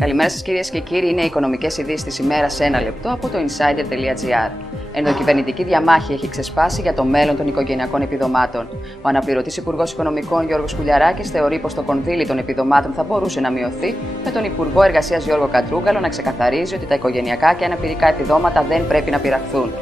Καλημέρα σας κυρίες και κύριοι. Είναι οι οικονομικές ειδήσεις της ημέρας σε ένα λεπτό από το insider.gr. Ενδοκυβερνητική διαμάχη έχει ξεσπάσει για το μέλλον των οικογενειακών επιδομάτων. Ο αναπληρωτής Υπουργός Οικονομικών Γιώργος Κουλιαράκης θεωρεί πως το κονδύλι των επιδομάτων θα μπορούσε να μειωθεί, με τον Υπουργό Εργασίας Γιώργο Κατρούγκαλο να ξεκαθαρίζει ότι τα οικογενειακά και αναπηρικά επιδόματα δεν πρέπει να πειραχθούν.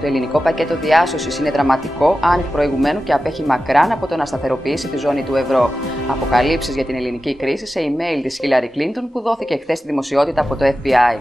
Το ελληνικό πακέτο διάσωσης είναι δραματικό, άνευ προηγουμένου και απέχει μακράν από το να σταθεροποιήσει τη ζώνη του ευρώ. Αποκαλύψεις για την ελληνική κρίση σε email της Χίλαρη Κλίντον που δόθηκε χθες στη δημοσιότητα από το FBI.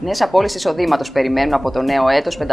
Νέες απόλυσει εισοδήματος περιμένουν από το νέο έτος 565.000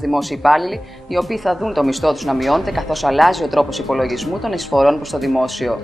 δημόσιοι υπάλληλοι, οι οποίοι θα δουν το μισθό τους να μειώνεται καθώς αλλάζει ο τρόπος υπολογισμού των εισφορών προς το δημόσιο.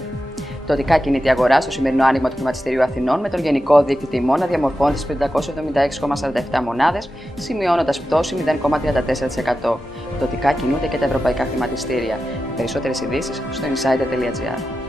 Πτωτικά κινείται η αγοράς στο σημερινό άνοιγμα του Χρηματιστηρίου Αθηνών με τον γενικό δείκτη τιμών να διαμορφώνεται στι 576,47 μονάδες, σημειώνοντας πτώση 0,34%. Πτωτικά κινούνται και τα ευρωπαϊκά χρηματιστήρια. Περισσότερες ειδήσεις στο insider.gr.